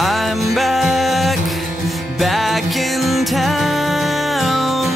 I'm back, back in town,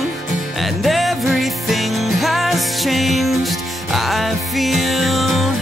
and everything has changed. I feel,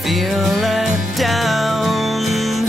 feel let down.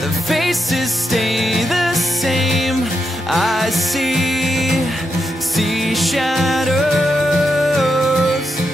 The faces stay the same. I see, see shadows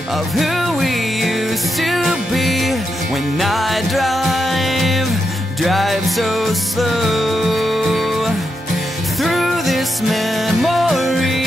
of who we used to be when I drive, drive so slow through this memory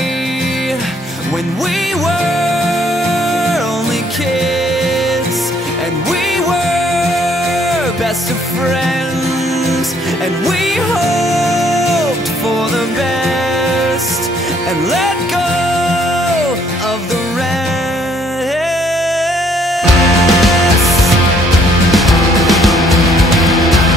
when we were only kids and we were best of friends and we hoped for the best and let